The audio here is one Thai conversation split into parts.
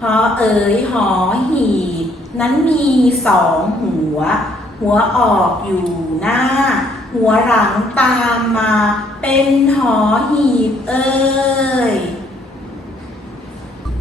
หอเอ๋ยหอหีบนั้นมีสองหัว หัวออกอยู่หน้า หัวหลังตามมา เป็นหอหีบเอ่ย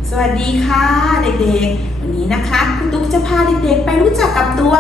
สวัสดีค่ะเด็กๆ วันนี้นะคะคุณตุ๊กจะพาเด็กๆ ไปรู้จักกับตัว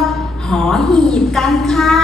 หอหีบกันค่ะ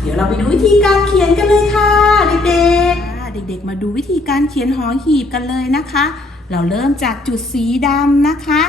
เดี๋ยวเราไปดูวิธีการเขียนกันเลยค่ะ เด็กๆ เด็กๆ มาดูวิธีการเขียนหอหีบกันเลยนะคะ เราเริ่มจากจุดสีดำนะคะ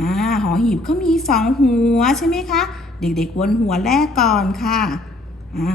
อ่าหอหีบเขามีสองหัวใช่ไหมคะ เด็กๆวนหัวแรกก่อนค่ะอ่า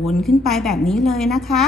วนขึ้นไปแบบนี้เลยนะคะ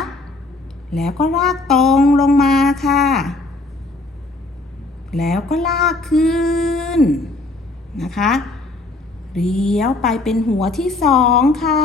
แล้วก็ลากตรงลงมาค่ะ แล้วก็ลากขึ้นนะคะเลี้ยวไปเป็นหัวที่สองค่ะ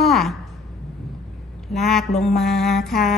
ลากลงมาค่ะ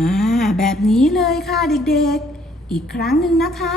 อ่าแบบนี้เลยค่ะเด็กๆ อีกครั้งหนึ่งนะคะ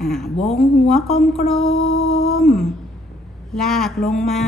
อ่าวงหัวกลมๆ ลากลงมา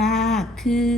ลากขึ้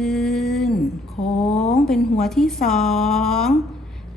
น โค้งเป็นหัวที่สอง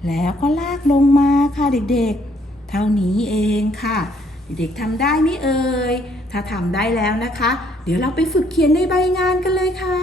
แล้วก็ลากลงมาค่ะเด็กๆ เท่านี้เองค่ะ เด็กๆทำได้ไหมเอ่ย ถ้าทำได้แล้วนะคะ เดี๋ยวเราไปฝึกเขียนในใบงานกันเลยค่ะ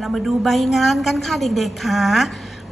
เรามาดูใบงานกันค่ะเด็กๆค่ะ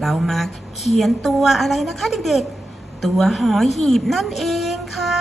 เรามาเขียนตัวอะไรนะคะเด็กๆ ตัวหอหีบนั่นเองค่ะ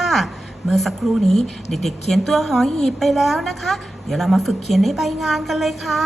เมื่อสักครู่นี้เด็กๆ เขียนตัวหอหีบไปแล้วนะคะ เดี๋ยวเรามาฝึกเขียนในใบงานกันเลยค่ะ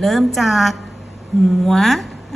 เริ่มจากหัว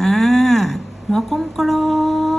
อ่าหัวกล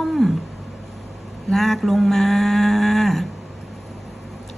มๆลากลงมา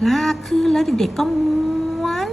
ลากขึ้นแล้วเด็กๆก็ม้วน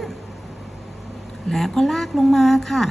แล้วก็ลากลงมาค่ะ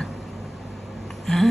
อ่า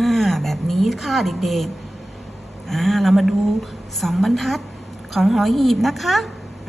แบบนี้ค่ะเด็กๆ อ่าเรามาดูสองบรรทัดของหอหีบนะคะ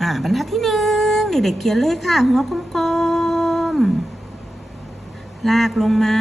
อ่าบรรทัดที่หนึ่งเด็กๆเขียนเลยค่ะ หัวกลมๆ ลากลงมา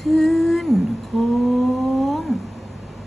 ขึ้น โค้ง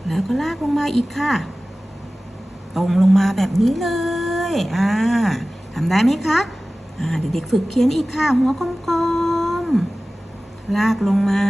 แล้วก็ลากลงมาอีกค่ะ ตรงลงมาแบบนี้เลย อ่าทำได้ไหมคะ อ่าเด็กๆฝึกเขียนอีกค่ะ หัวกลมๆ ลากลงมา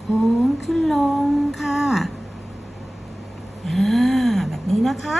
โค้ง ขึ้นลงค่ะอ่าแบบนี้นะคะ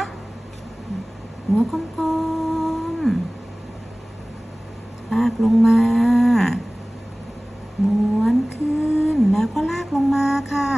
หัวกลมๆลากลงมา ม้วนขึ้นแล้วก็ลากลงมาค่ะ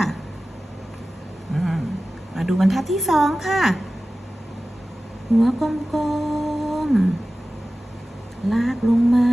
อืมมาดูบรรทัดที่สองค่ะ หัวกลมๆลากลงมา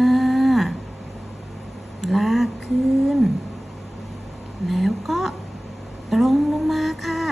ลากขึ้น แล้วก็ตรงลงมาค่ะ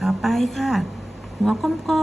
ต่อไป ค่ะ หัวกล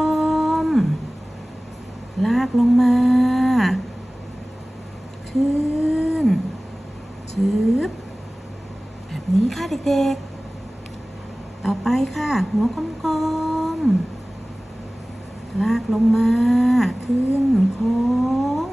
มๆ ลากลงมา ขึ้นชืบแบบนี้ค่ะเด็กๆ ต่อไปค่ะ หัวกลมๆ ลากลงมา ขึ้นโค้ง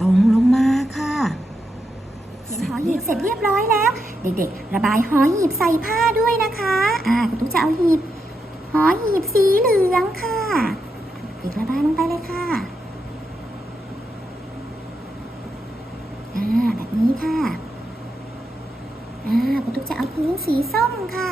ตรงลงมาค่ะเขียนหอหีบเสร็จเรียบร้อยแล้ว เด็กๆ ระบายหอหีบใส่ผ้าด้วยนะคะ อ่าคุณตุ๊กจะเอาหีบ หอหีบสีเหลืองค่ะเด็กระบายลงไปเลยค่ะอ่าแบบนี้ค่ะอ่าคุณตุ๊กจะเอาพื้นสีส้มค่ะ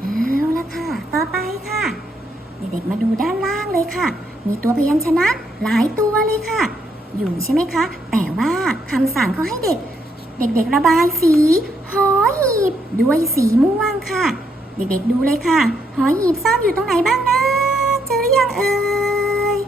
เอาละค่ะ ต่อไปค่ะ เด็กๆมาดูด้านล่างเลยค่ะ มีตัวพยัญชนะหลายตัวเลยค่ะ อยู่ใช่ไหมคะ แต่ว่าคำสั่งเขาให้เด็ก เด็กๆระบายสีหอหีบด้วยสีม่วงค่ะ เด็กๆดูเลยค่ะ หอหีบซ่อนอยู่ตรงไหนบ้างนะ เจอหรือยังเอ่ย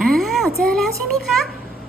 อ้าวเจอแล้วใช่ไหมคะ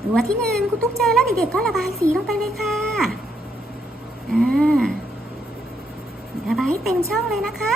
ตัวที่หนึ่งคุณตุ๊กเจอแล้วเด็กๆก็ระบายสีลงไปเลยค่ะอ่าระบายให้เต็มช่องเลยนะคะ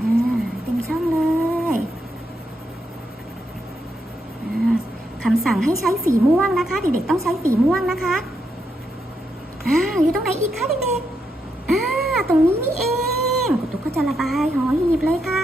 อ่าเต็มช่องเลยอ่าคำสั่งให้ใช้สีม่วงนะคะ เด็กๆต้องใช้สีม่วงนะคะ อ่าอยู่ตรงไหนอีกคะเด็กๆอ่าตรงนี้นี่เองคุณตุ๊กก็จะระบายหอหีบเลยค่ะ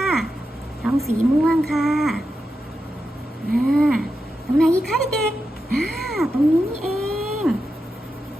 ช่องสีม่วงค่ะอ่าตรงไหนอีกคะเด็กๆอ่าตรงนี้นี่เอง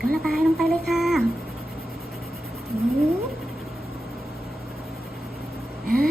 ก็ระบายลงไปเลยค่ะปึ๊บอ่า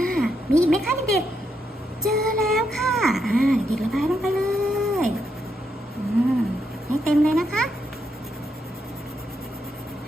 มีอีกไหมคะเด็กๆเจอแล้วค่ะอ่าเด็กระบายลงไปเลยอืมให้เต็มเลยนะคะ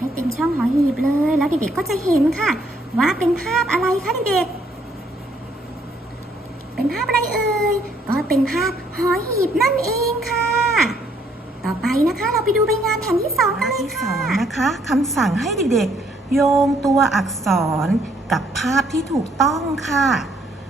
ให้เต็มช่องหอหีบเลย แล้วเด็กๆก็จะเห็นค่ะ ว่าเป็นภาพอะไรคะเด็กๆ เป็นภาพอะไรเอ่ย ก็เป็นภาพหอหีบนั่นเองค่ะ ต่อไปนะคะเราไปดูใบงานแผ่นที่สองกันเลยค่ะ นะคะคำสั่งให้เด็กๆ โยงตัวอักษรกับภาพที่ถูกต้องค่ะ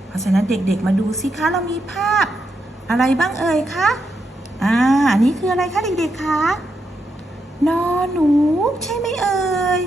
เพราะฉะนั้นเด็กๆ มาดูสิคะเรามีภาพ อะไรบ้างเอ่ยคะ อ่า อันนี้คืออะไรคะเด็กๆ คะ นอหนู ใช่ไหมเอ่ย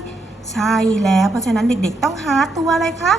ใช่แล้ว เพราะฉะนั้นเด็กๆต้องหาตัวอะไรคะ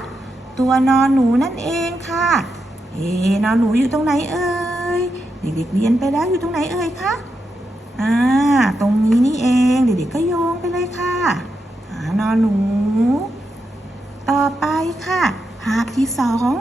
ตัวนอนหนูนั่นเองค่ะ เอ๊ะนอหนูอยู่ตรงไหนเอ่ย เด็กๆเรียนไปแล้วอยู่ตรงไหนเอ่ยคะอ่าตรงนี้นี่เองเด็กๆก็โยงไปเลยค่ะ หานอนหนู ต่อไปค่ะ ภาพที่สอง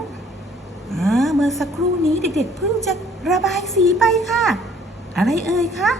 เมื่อสักครู่นี้เด็กๆเพิ่งจะระบายสีไปค่ะ อะไรเอ่ยคะ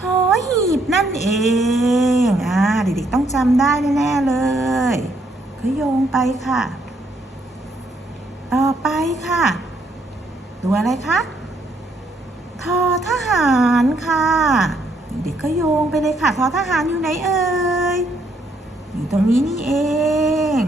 หอหีบนั่นเอง อ่า เด็กๆต้องจำได้แน่ๆเลยก็โยงไปค่ะ ต่อไปค่ะ ตัวอะไรคะทอทหารค่ะ เด็กๆก็โยงไปเลยค่ะทอทหารอยู่ไหนเอ่ย อยู่ตรงนี้นี่เอง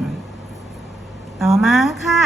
ต่อมาค่ะ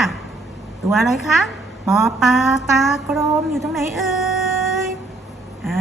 ตัวอะไรคะปอปลาตากลมอยู่ตรงไหนเอ่ยอะ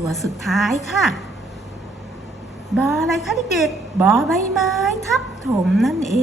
ตัวสุดท้ายค่ะ บออะไรคะเด็กๆ บอใบไม้ทับถมนั่นเอ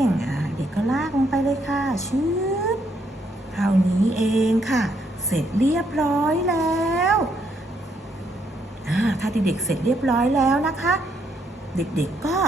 งอเด็กก็ลากลงไปเลยค่ะชืบเท่านี้เองค่ะ เสร็จเรียบร้อยแล้วถ้าเด็กๆเสร็จเรียบร้อยแล้วนะคะ เด็กๆก็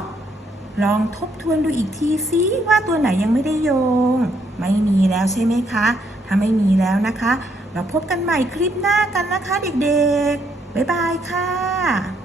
ลองทบทวนดูอีกทีซิว่าตัวไหนยังไม่ได้โยง ไม่มีแล้วใช่ไหมคะ ถ้าไม่มีแล้วนะคะ เราพบกันใหม่คลิปหน้ากันนะคะเด็กๆ บ๊ายบายค่ะ